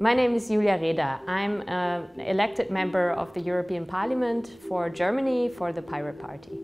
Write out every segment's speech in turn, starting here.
My name is Julia Reda. I'm an elected member of the European Parliament for Germany for the Pirate Party.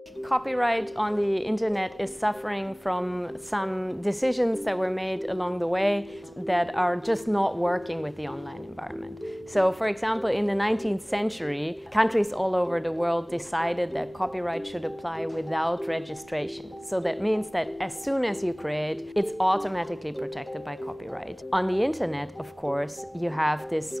Copyright on the internet is suffering from some decisions that were made along the way that are just not working with the online environment. So for example, in the 19th century, countries all over the world decided that copyright should apply without registration. So that means that as soon as you create, it's automatically protected by copyright. On the internet, of course, you have this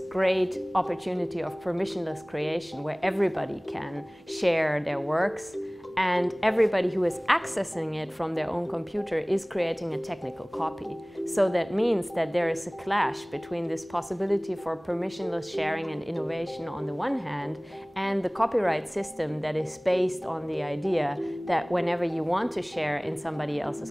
great opportunity of permissionless creation where everybody can share their works and everybody who is accessing it from their own computer is creating a technical copy. So that means that there is a clash between this possibility for permissionless sharing and innovation on the one hand and the copyright system that is based on the idea that whenever you want to share in somebody else's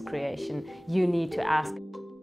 creation, you need to ask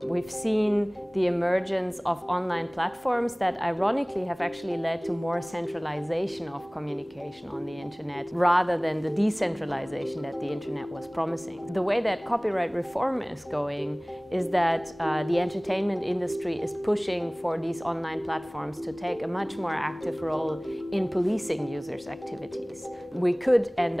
We've seen the emergence of online platforms that ironically have actually led to more centralization of communication on the internet rather than the decentralization that the internet was promising. The way that copyright reform is going is that uh, the entertainment industry is pushing for these online platforms to take a much more active role in policing users' activities. We could end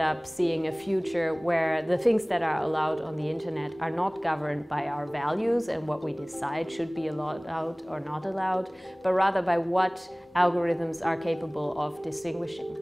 up seeing a future where the things that are allowed on the internet are not governed by our values and what we decide should be allowed or not allowed, but rather by what algorithms are capable of distinguishing.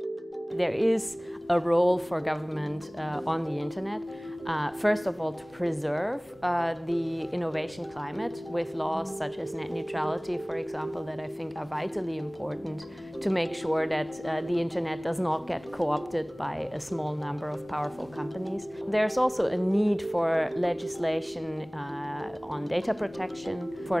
There is a role for government uh, on the internet. Uh, first of all, to preserve uh, the innovation climate with laws such as net neutrality, for example, that I think are vitally important to make sure that uh, the internet does not get co-opted by a small number of powerful companies. There's also a need for legislation uh, on data protection, for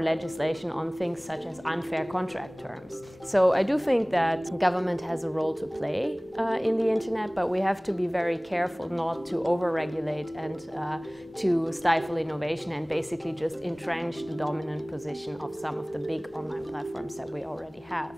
legislation on things such as unfair contract terms. So I do think that government has a role to play uh, in the internet, but we have to be very careful not to over-regulate and uh, to stifle innovation and basically just entrench the dominant position of some of the big online platforms that we already have.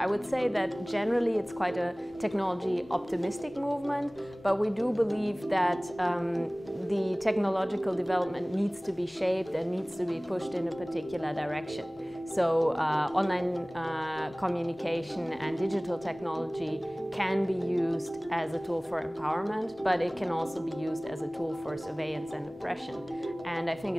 I would say that generally it's quite a technology optimistic movement, but we do believe that um, the technological development needs to be shaped and needs to be pushed in a particular direction. So uh, online uh, communication and digital technology can be used as a tool for empowerment, but it can also be used as a tool for surveillance and oppression. And I think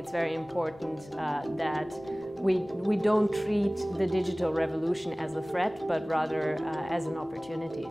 it's very important uh, that we, we don't treat the digital revolution as a threat, but rather uh, as an opportunity.